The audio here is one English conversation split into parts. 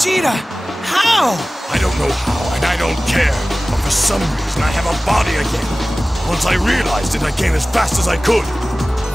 Vegeta! How? I don't know how, and I don't care. But for some reason, I have a body again. Once I realized it, I came as fast as I could.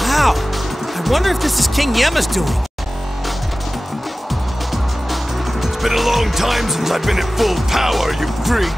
Wow. I wonder if this is King Yemma's doing. It's been a long time since I've been at full power, you freak.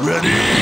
Ready?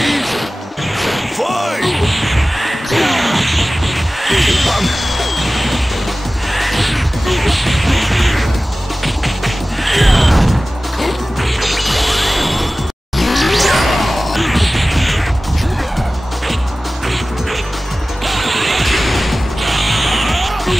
Do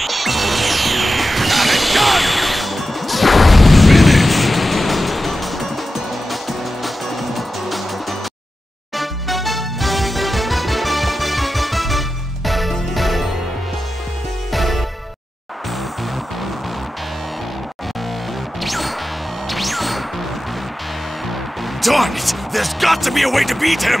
Darn it! There's got to be a way to beat him!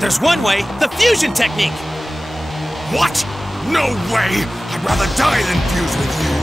There's one way the fusion technique! What? No way! I'd rather die than fuse with you!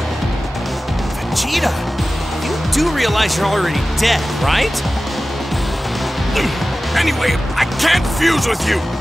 Vegeta, you do realize you're already dead, right? Anyway, I can't fuse with you!